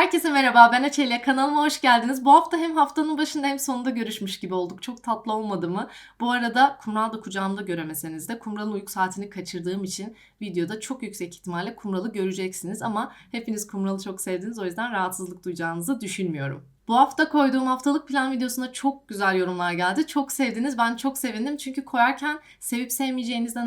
Herkese merhaba ben Açelya kanalıma hoş geldiniz. Bu hafta hem haftanın başında hem sonunda görüşmüş gibi olduk. Çok tatlı olmadı mı? Bu arada kumral da kucağımda göremeseniz de kumralın uyku saatini kaçırdığım için videoda çok yüksek ihtimalle kumralı göreceksiniz. Ama hepiniz kumralı çok sevdiniz o yüzden rahatsızlık duyacağınızı düşünmüyorum. Bu hafta koyduğum haftalık plan videosuna çok güzel yorumlar geldi. Çok sevdiniz. Ben çok sevindim. Çünkü koyarken sevip sevmeyeceğinizden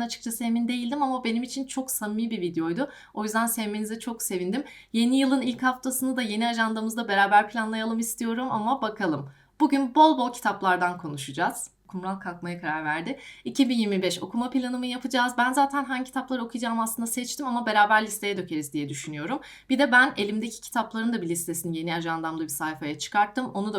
açıkçası emin değildim ama benim için çok samimi bir videoydu. O yüzden sevmenize çok sevindim. Yeni yılın ilk haftasını da yeni ajandamızda beraber planlayalım istiyorum ama bakalım. Bugün bol bol kitaplardan konuşacağız. Kumral kalkmaya karar verdi. 2025 okuma planımı yapacağız. Ben zaten hangi kitapları okuyacağımı aslında seçtim ama beraber listeye dökeriz diye düşünüyorum. Bir de ben elimdeki kitapların da bir listesini yeni ajandamda bir sayfaya çıkarttım. Onu da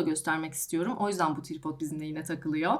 göstermek istiyorum. O yüzden bu tripod bizimle yine takılıyor.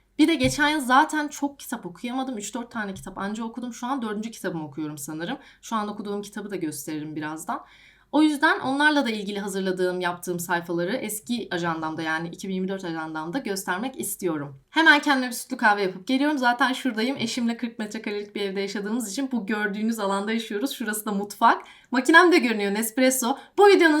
Bir de geçen yıl zaten çok kitap okuyamadım. 3-4 tane kitap anca okudum. Şu an 4. kitabımı okuyorum sanırım. Şu an okuduğum kitabı da gösteririm birazdan. O yüzden onlarla da ilgili hazırladığım, yaptığım sayfaları eski ajandamda yani 2024 ajandamda göstermek istiyorum. Hemen kendime bir sütlü kahve yapıp geliyorum. Zaten şuradayım. Eşimle 40 metrekarelik bir evde yaşadığımız için bu gördüğünüz alanda yaşıyoruz. Şurası da mutfak. Makinem de görünüyor Nespresso. Bu videonun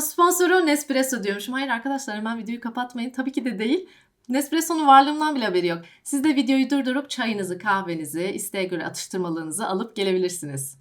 sponsoru Nespresso diyormuşum. Hayır arkadaşlar hemen videoyu kapatmayın. Tabii ki de değil. Nespresso'nun varlığımdan bile haberi yok. Siz de videoyu durdurup çayınızı, kahvenizi, isteğe göre atıştırmalığınızı alıp gelebilirsiniz.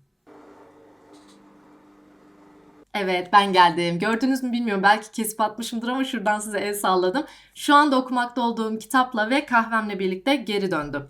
Evet ben geldim. Gördünüz mü bilmiyorum. Belki kesip atmışımdır ama şuradan size el salladım. Şu anda okumakta olduğum kitapla ve kahvemle birlikte geri döndüm.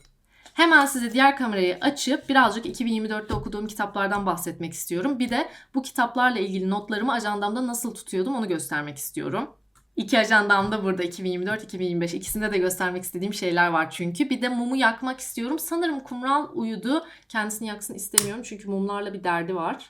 Hemen size diğer kamerayı açıp birazcık 2024'te okuduğum kitaplardan bahsetmek istiyorum. Bir de bu kitaplarla ilgili notlarımı ajandamda nasıl tutuyordum onu göstermek istiyorum. İki ajandam da burada 2024-2025 ikisinde de göstermek istediğim şeyler var çünkü. Bir de mumu yakmak istiyorum. Sanırım Kumral uyudu. Kendisini yaksın istemiyorum çünkü mumlarla bir derdi var.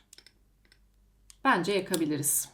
Bence yakabiliriz.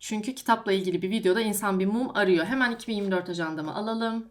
Çünkü kitapla ilgili bir videoda insan bir mum arıyor. Hemen 2024 ajandamı alalım.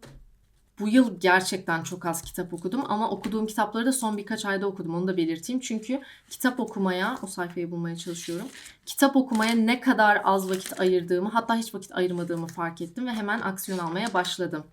Bu yıl gerçekten çok az kitap okudum ama okuduğum kitapları da son birkaç ayda okudum. Onu da belirteyim. Çünkü kitap okumaya, o sayfayı bulmaya çalışıyorum. Kitap okumaya ne kadar az vakit ayırdığımı, hatta hiç vakit ayırmadığımı fark ettim ve hemen aksiyon almaya başladım.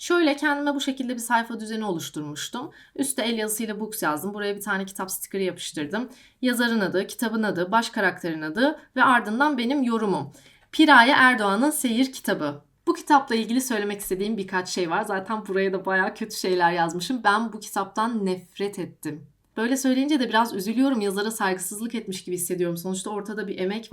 Şöyle kendime bu şekilde bir sayfa düzeni oluşturmuştum. Üste el yazısıyla books yazdım. Buraya bir tane kitap stikeri yapıştırdım. Yazarın adı, kitabın adı, baş karakterin adı ve ardından benim yorumum. Piraye Erdoğan'ın Seyir kitabı. Bu kitapla ilgili söylemek istediğim birkaç şey var. Zaten buraya da bayağı kötü şeyler yazmışım. Ben bu kitaptan nefret ettim. Böyle söyleyince de biraz üzülüyorum. Yazara saygısızlık etmiş gibi hissediyorum. Sonuçta ortada bir emek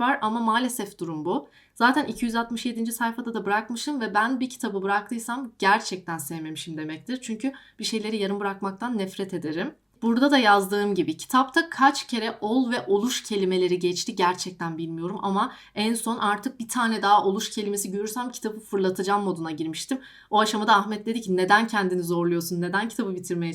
var ama maalesef durum bu. Zaten 267. sayfada da bırakmışım ve ben bir kitabı bıraktıysam gerçekten sevmemişim demektir. Çünkü bir şeyleri yarım bırakmaktan nefret ederim. Burada da yazdığım gibi kitapta kaç kere ol ve oluş kelimeleri geçti gerçekten bilmiyorum ama en son artık bir tane daha oluş kelimesi görürsem kitabı fırlatacağım moduna girmiştim. O aşamada Ahmet dedi ki neden kendini zorluyorsun, neden kitabı bitirmeye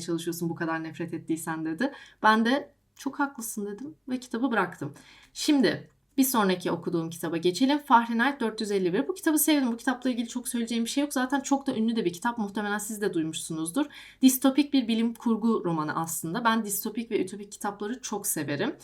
çalışıyorsun bu kadar nefret ettiysen dedi. Ben de çok haklısın dedim ve kitabı bıraktım. Şimdi bir sonraki okuduğum kitaba geçelim. Fahrenheit 451. Bu kitabı sevdim. Bu kitapla ilgili çok söyleyeceğim bir şey yok. Zaten çok da ünlü de bir kitap. Muhtemelen siz de duymuşsunuzdur. Distopik bir bilim kurgu romanı aslında. Ben distopik ve ütopik kitapları çok severim.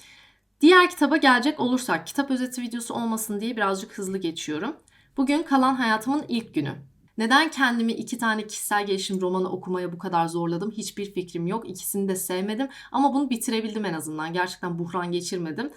Diğer kitaba gelecek olursak, kitap özeti videosu olmasın diye birazcık hızlı geçiyorum. Bugün kalan hayatımın ilk günü. Neden kendimi iki tane kişisel gelişim romanı okumaya bu kadar zorladım? Hiçbir fikrim yok. İkisini de sevmedim ama bunu bitirebildim en azından. Gerçekten buhran geçirmedim.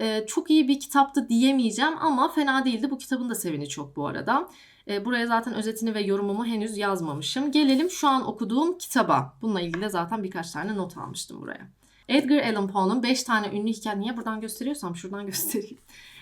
Ee, çok iyi bir kitaptı diyemeyeceğim ama fena değildi. Bu kitabın da seveni çok bu arada. Ee, buraya zaten özetini ve yorumumu henüz yazmamışım. Gelelim şu an okuduğum kitaba. Bununla ilgili de zaten birkaç tane not almıştım buraya. Edgar Allan Poe'nun 5 tane ünlü hikaye... Niye buradan gösteriyorsam şuradan göstereyim.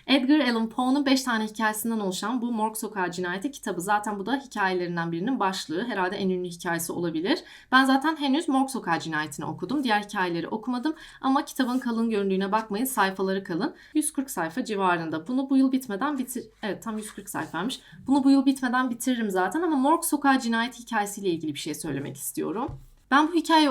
Edgar Allan Poe'nun 5 tane hikayesinden oluşan bu Morg Sokağı Cinayeti kitabı. Zaten bu da hikayelerinden birinin başlığı. Herhalde en ünlü hikayesi olabilir. Ben zaten henüz Morg Sokağı Cinayeti'ni okudum. Diğer hikayeleri okumadım. Ama kitabın kalın göründüğüne bakmayın. Sayfaları kalın. 140 sayfa civarında. Bunu bu yıl bitmeden bitir... Evet tam 140 sayfaymış. Bunu bu yıl bitmeden bitiririm zaten ama Morg Sokağı Cinayeti hikayesiyle ilgili bir şey söylemek istiyorum. Ben bu hikayeyi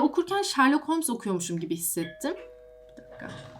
okurken Sherlock Holmes okuyormuşum gibi hissettim. Bir dakika.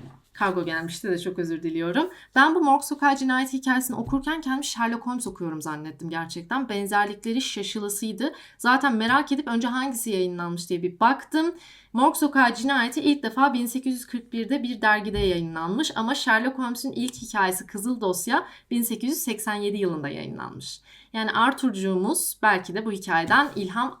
Kargo gelmişti de çok özür diliyorum. Ben bu Morg Sokağı Cinayeti hikayesini okurken kendimi Sherlock Holmes okuyorum zannettim gerçekten. Benzerlikleri şaşılısıydı. Zaten merak edip önce hangisi yayınlanmış diye bir baktım. Morg Sokağı Cinayeti ilk defa 1841'de bir dergide yayınlanmış ama Sherlock Holmes'un ilk hikayesi Kızıl Dosya 1887 yılında yayınlanmış. Yani Arthur'cuğumuz belki de bu hikayeden ilham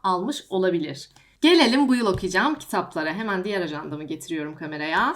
almış olabilir. Gelelim bu yıl okuyacağım kitaplara. Hemen diğer ajandamı getiriyorum kameraya.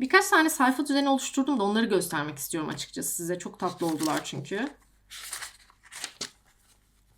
Birkaç tane sayfa düzeni oluşturdum da onları göstermek istiyorum açıkçası size. Çok tatlı oldular çünkü.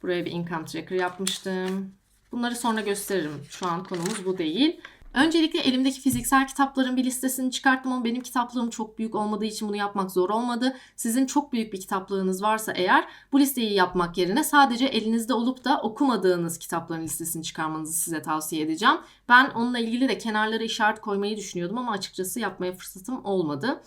Buraya bir income tracker yapmıştım. Bunları sonra gösteririm. Şu an konumuz bu değil. Öncelikle elimdeki fiziksel kitapların bir listesini çıkarttım ama benim kitaplığım çok büyük olmadığı için bunu yapmak zor olmadı. Sizin çok büyük bir kitaplığınız varsa eğer bu listeyi yapmak yerine sadece elinizde olup da okumadığınız kitapların listesini çıkarmanızı size tavsiye edeceğim. Ben onunla ilgili de kenarlara işaret koymayı düşünüyordum ama açıkçası yapmaya fırsatım olmadı.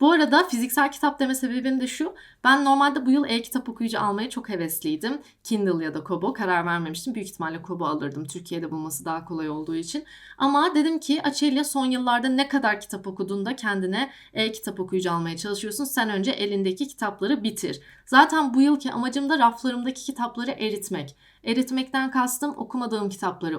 Bu arada fiziksel kitap deme sebebim de şu. Ben normalde bu yıl e-kitap okuyucu almaya çok hevesliydim. Kindle ya da Kobo karar vermemiştim. Büyük ihtimalle Kobo alırdım. Türkiye'de bulması daha kolay olduğu için. Ama dedim ki Açelya son yıllarda ne kadar kitap okuduğunda kendine e-kitap okuyucu almaya çalışıyorsun. Sen önce elindeki kitapları bitir. Zaten bu yılki amacım da raflarımdaki kitapları eritmek. Eritmekten kastım okumadığım kitapları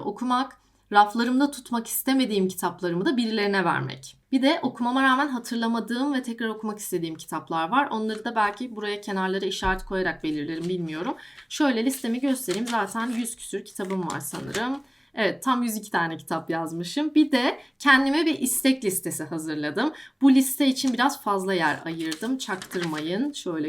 okumak, raflarımda tutmak istemediğim kitaplarımı da birilerine vermek. Bir de okumama rağmen hatırlamadığım ve tekrar okumak istediğim kitaplar var. Onları da belki buraya kenarlara işaret koyarak belirlerim bilmiyorum. Şöyle listemi göstereyim. Zaten 100 küsür kitabım var sanırım. Evet tam 102 tane kitap yazmışım. Bir de kendime bir istek listesi hazırladım. Bu liste için biraz fazla yer ayırdım. Çaktırmayın. Şöyle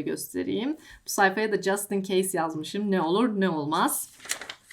göstereyim. Bu sayfaya da just in case yazmışım. Ne olur ne olmaz.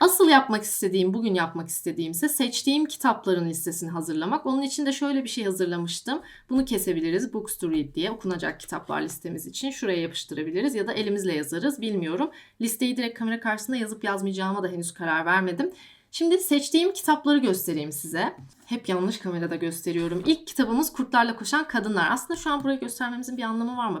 Asıl yapmak istediğim, bugün yapmak istediğimse seçtiğim kitapların listesini hazırlamak. Onun için de şöyle bir şey hazırlamıştım. Bunu kesebiliriz. Books to read diye okunacak kitaplar listemiz için. Şuraya yapıştırabiliriz ya da elimizle yazarız. Bilmiyorum. Listeyi direkt kamera karşısında yazıp yazmayacağıma da henüz karar vermedim. Şimdi seçtiğim kitapları göstereyim size. Hep yanlış kamerada gösteriyorum. İlk kitabımız Kurtlarla Koşan Kadınlar. Aslında şu an burayı göstermemizin bir anlamı var mı?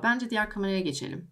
Bence diğer kameraya geçelim.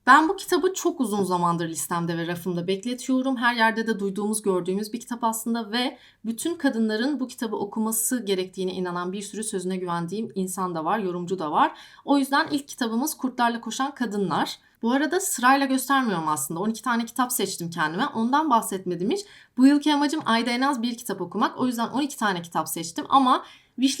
Ben bu kitabı çok uzun zamandır listemde ve rafımda bekletiyorum. Her yerde de duyduğumuz, gördüğümüz bir kitap aslında ve bütün kadınların bu kitabı okuması gerektiğine inanan bir sürü sözüne güvendiğim insan da var, yorumcu da var. O yüzden ilk kitabımız Kurtlarla Koşan Kadınlar. Bu arada sırayla göstermiyorum aslında. 12 tane kitap seçtim kendime. Ondan bahsetmedim hiç. Bu yılki amacım ayda en az bir kitap okumak. O yüzden 12 tane kitap seçtim ama wish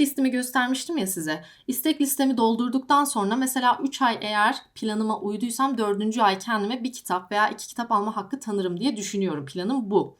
listimi göstermiştim ya size. İstek listemi doldurduktan sonra mesela 3 ay eğer planıma uyduysam 4. ay kendime bir kitap veya iki kitap alma hakkı tanırım diye düşünüyorum. Planım bu.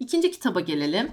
İkinci kitaba gelelim.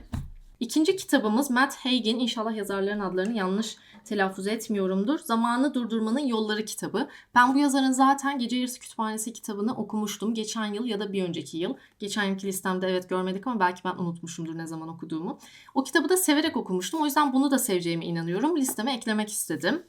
İkinci kitabımız Matt Haig'in inşallah yazarların adlarını yanlış telaffuz etmiyorumdur. Zamanı Durdurmanın Yolları kitabı. Ben bu yazarın zaten Gece Yarısı Kütüphanesi kitabını okumuştum. Geçen yıl ya da bir önceki yıl. Geçen yılki listemde evet görmedik ama belki ben unutmuşumdur ne zaman okuduğumu. O kitabı da severek okumuştum. O yüzden bunu da seveceğime inanıyorum. Listeme eklemek istedim.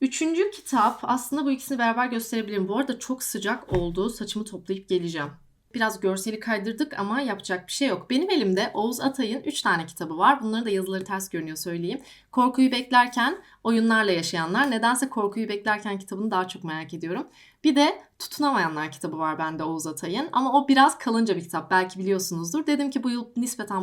Üçüncü kitap aslında bu ikisini beraber gösterebilirim. Bu arada çok sıcak oldu. Saçımı toplayıp geleceğim. Biraz görseli kaydırdık ama yapacak bir şey yok. Benim elimde Oğuz Atay'ın 3 tane kitabı var. Bunların da yazıları ters görünüyor söyleyeyim. Korkuyu beklerken oyunlarla yaşayanlar. Nedense Korkuyu beklerken kitabını daha çok merak ediyorum. Bir de Tutunamayanlar kitabı var bende Oğuz Atay'ın. Ama o biraz kalınca bir kitap. Belki biliyorsunuzdur. Dedim ki bu yıl nispeten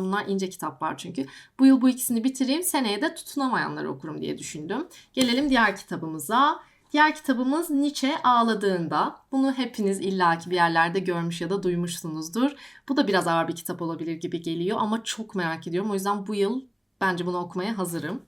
bunlar ince kitap var çünkü. Bu yıl bu ikisini bitireyim. Seneye de Tutunamayanları okurum diye düşündüm. Gelelim diğer kitabımıza. Diğer kitabımız Nietzsche ağladığında. Bunu hepiniz illaki bir yerlerde görmüş ya da duymuşsunuzdur. Bu da biraz ağır bir kitap olabilir gibi geliyor ama çok merak ediyorum. O yüzden bu yıl bence bunu okumaya hazırım.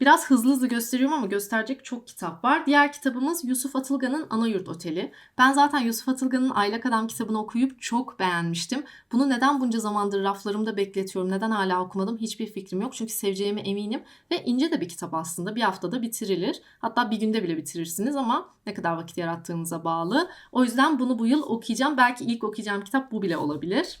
Biraz hızlı hızlı gösteriyorum ama gösterecek çok kitap var. Diğer kitabımız Yusuf Atılgan'ın Anayurt Oteli. Ben zaten Yusuf Atılgan'ın Aylak Adam kitabını okuyup çok beğenmiştim. Bunu neden bunca zamandır raflarımda bekletiyorum, neden hala okumadım hiçbir fikrim yok. Çünkü seveceğime eminim ve ince de bir kitap aslında. Bir haftada bitirilir. Hatta bir günde bile bitirirsiniz ama ne kadar vakit yarattığınıza bağlı. O yüzden bunu bu yıl okuyacağım. Belki ilk okuyacağım kitap bu bile olabilir.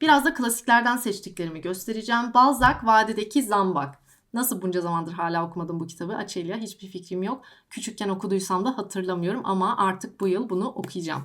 Biraz da klasiklerden seçtiklerimi göstereceğim. Balzac Vadideki Zambak. Nasıl bunca zamandır hala okumadım bu kitabı? Açelya hiçbir fikrim yok. Küçükken okuduysam da hatırlamıyorum ama artık bu yıl bunu okuyacağım.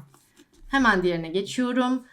Hemen diğerine geçiyorum.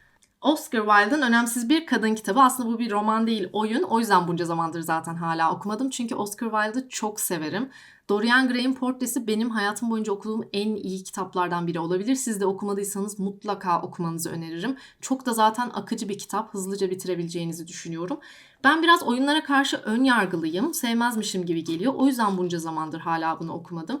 Oscar Wilde'ın Önemsiz Bir Kadın kitabı. Aslında bu bir roman değil, oyun. O yüzden bunca zamandır zaten hala okumadım. Çünkü Oscar Wilde'ı çok severim. Dorian Gray'in portresi benim hayatım boyunca okuduğum en iyi kitaplardan biri olabilir. Siz de okumadıysanız mutlaka okumanızı öneririm. Çok da zaten akıcı bir kitap. Hızlıca bitirebileceğinizi düşünüyorum. Ben biraz oyunlara karşı ön yargılıyım. Sevmezmişim gibi geliyor. O yüzden bunca zamandır hala bunu okumadım.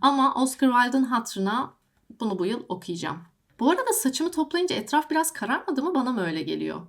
Ama Oscar Wilde'ın hatırına bunu bu yıl okuyacağım. Bu arada saçımı toplayınca etraf biraz kararmadı mı bana mı öyle geliyor?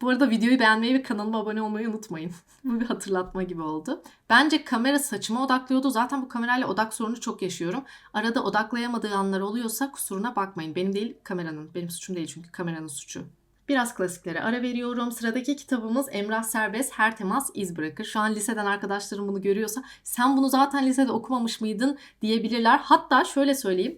Bu arada videoyu beğenmeyi ve kanalıma abone olmayı unutmayın. Bu bir hatırlatma gibi oldu. Bence kamera saçıma odaklıyordu. Zaten bu kamerayla odak sorunu çok yaşıyorum. Arada odaklayamadığı anlar oluyorsa kusuruna bakmayın. Benim değil kameranın. Benim suçum değil çünkü kameranın suçu. Biraz klasiklere ara veriyorum. Sıradaki kitabımız Emrah Serbest Her Temas İz Bırakır. Şu an liseden arkadaşlarım bunu görüyorsa sen bunu zaten lisede okumamış mıydın diyebilirler. Hatta şöyle söyleyeyim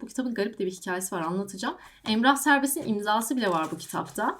bu kitabın garip de bir hikayesi var anlatacağım. Emrah Serbest'in imzası bile var bu kitapta.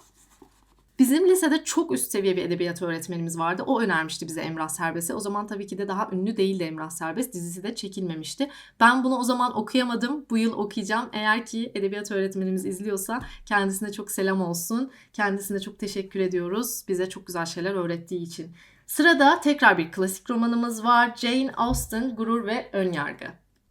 Bizim lisede çok üst seviye bir edebiyat öğretmenimiz vardı. O önermişti bize Emrah Serbest'i. O zaman tabii ki de daha ünlü değildi Emrah Serbest. Dizisi de çekilmemişti. Ben bunu o zaman okuyamadım. Bu yıl okuyacağım. Eğer ki edebiyat öğretmenimiz izliyorsa kendisine çok selam olsun. Kendisine çok teşekkür ediyoruz. Bize çok güzel şeyler öğrettiği için. Sırada tekrar bir klasik romanımız var. Jane Austen Gurur ve Önyargı.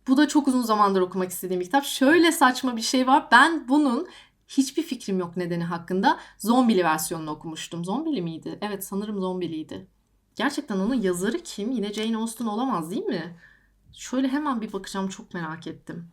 Bu da çok uzun zamandır okumak istediğim bir kitap. Şöyle saçma bir şey var. Ben bunun hiçbir fikrim yok nedeni hakkında. Zombili versiyonunu okumuştum. Zombili miydi? Evet sanırım zombiliydi. Gerçekten onun yazarı kim? Yine Jane Austen olamaz değil mi? Şöyle hemen bir bakacağım çok merak ettim.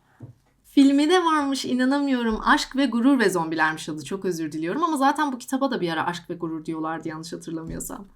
Filmi de varmış inanamıyorum. Aşk ve Gurur ve Zombilermiş adı. Çok özür diliyorum ama zaten bu kitaba da bir ara Aşk ve Gurur diyorlardı yanlış hatırlamıyorsam.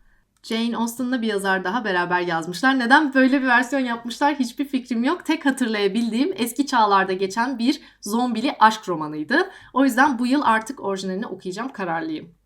Jane Austen'la bir yazar daha beraber yazmışlar. Neden böyle bir versiyon yapmışlar hiçbir fikrim yok. Tek hatırlayabildiğim eski çağlarda geçen bir zombili aşk romanıydı. O yüzden bu yıl artık orijinalini okuyacağım kararlıyım.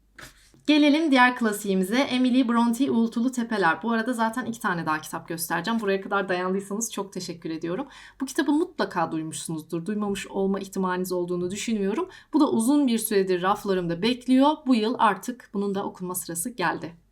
Gelelim diğer klasiğimize. Emily Bronte Uğultulu Tepeler. Bu arada zaten iki tane daha kitap göstereceğim. Buraya kadar dayandıysanız çok teşekkür ediyorum. Bu kitabı mutlaka duymuşsunuzdur. Duymamış olma ihtimaliniz olduğunu düşünüyorum. Bu da uzun bir süredir raflarımda bekliyor. Bu yıl artık bunun da okunma sırası geldi.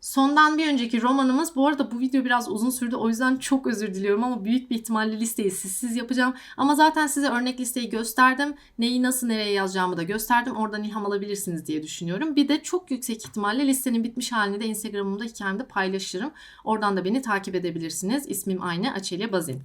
Sondan bir önceki romanımız bu arada bu video biraz uzun sürdü o yüzden çok özür diliyorum ama büyük bir ihtimalle listeyi sizsiz yapacağım. Ama zaten size örnek listeyi gösterdim. Neyi nasıl nereye yazacağımı da gösterdim. Oradan ilham alabilirsiniz diye düşünüyorum. Bir de çok yüksek ihtimalle listenin bitmiş halini de Instagram'ımda hikayemde paylaşırım. Oradan da beni takip edebilirsiniz. İsmim aynı Açelya Bazin.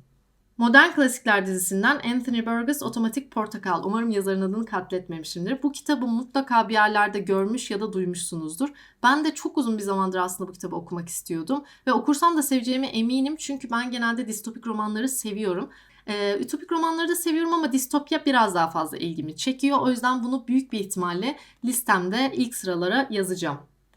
Modern Klasikler dizisinden Anthony Burgess Otomatik Portakal. Umarım yazarın adını katletmemişimdir. Bu kitabı mutlaka bir yerlerde görmüş ya da duymuşsunuzdur. Ben de çok uzun bir zamandır aslında bu kitabı okumak istiyordum. Ve okursam da seveceğime eminim. Çünkü ben genelde distopik romanları seviyorum. Ee, ütopik romanları da seviyorum ama distopya biraz daha fazla ilgimi çekiyor. O yüzden bunu büyük bir ihtimalle listemde ilk sıralara yazacağım.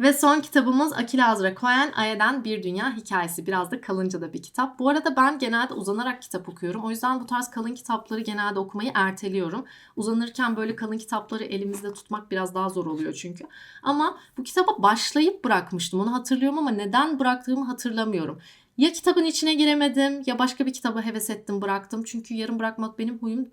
Ve son kitabımız Akil Azra Cohen, Aya'dan Bir Dünya Hikayesi. Biraz da kalınca da bir kitap. Bu arada ben genelde uzanarak kitap okuyorum. O yüzden bu tarz kalın kitapları genelde okumayı erteliyorum. Uzanırken böyle kalın kitapları elimizde tutmak biraz daha zor oluyor çünkü. Ama bu kitaba başlayıp bırakmıştım. Onu hatırlıyorum ama neden bıraktığımı hatırlamıyorum. Ya kitabın içine giremedim ya başka bir kitaba heves ettim bıraktım. Çünkü yarım bırakmak benim huyum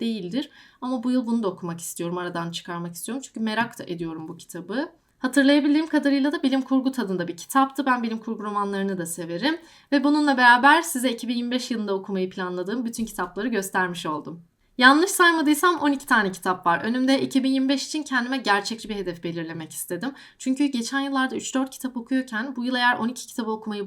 değildir. Ama bu yıl bunu da okumak istiyorum. Aradan çıkarmak istiyorum. Çünkü merak da ediyorum bu kitabı. Hatırlayabildiğim kadarıyla da bilim kurgu tadında bir kitaptı. Ben bilim kurgu romanlarını da severim. Ve bununla beraber size 2025 yılında okumayı planladığım bütün kitapları göstermiş oldum. Yanlış saymadıysam 12 tane kitap var. Önümde 2025 için kendime gerçekçi bir hedef belirlemek istedim. Çünkü geçen yıllarda 3-4 kitap okuyorken bu yıl eğer 12 kitabı okumayı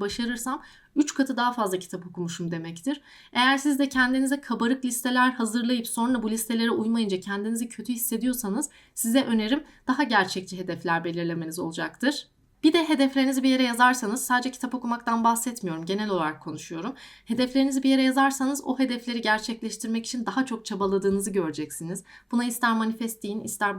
başarırsam 3 katı daha fazla kitap okumuşum demektir. Eğer siz de kendinize kabarık listeler hazırlayıp sonra bu listelere uymayınca kendinizi kötü hissediyorsanız size önerim daha gerçekçi hedefler belirlemeniz olacaktır. Bir de hedeflerinizi bir yere yazarsanız sadece kitap okumaktan bahsetmiyorum. Genel olarak konuşuyorum. Hedeflerinizi bir yere yazarsanız o hedefleri gerçekleştirmek için daha çok çabaladığınızı göreceksiniz. Buna ister manifest deyin, ister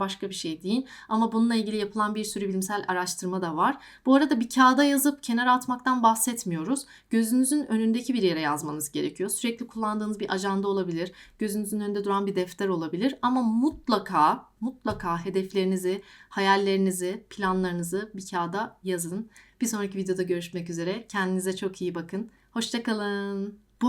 başka bir şey deyin. Ama bununla ilgili yapılan bir sürü bilimsel araştırma da var. Bu arada bir kağıda yazıp kenara atmaktan bahsetmiyoruz. Gözünüzün önündeki bir yere yazmanız gerekiyor. Sürekli kullandığınız bir ajanda olabilir. Gözünüzün önünde duran bir defter olabilir. Ama mutlaka mutlaka hedeflerinizi, hayallerinizi, planlarınızı bir kağıda yazın. Bir sonraki videoda görüşmek üzere. Kendinize çok iyi bakın. Hoşçakalın. Bu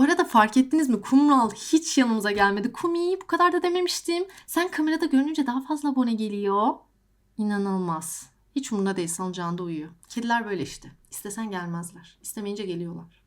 arada fark ettiniz mi? Kumral hiç yanımıza gelmedi. Kumi bu kadar da dememiştim. Sen kamerada görününce daha fazla abone geliyor. İnanılmaz. Hiç umurunda değil salıncağında uyuyor. Kediler böyle işte. İstesen gelmezler. İstemeyince geliyorlar.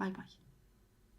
Bay bay.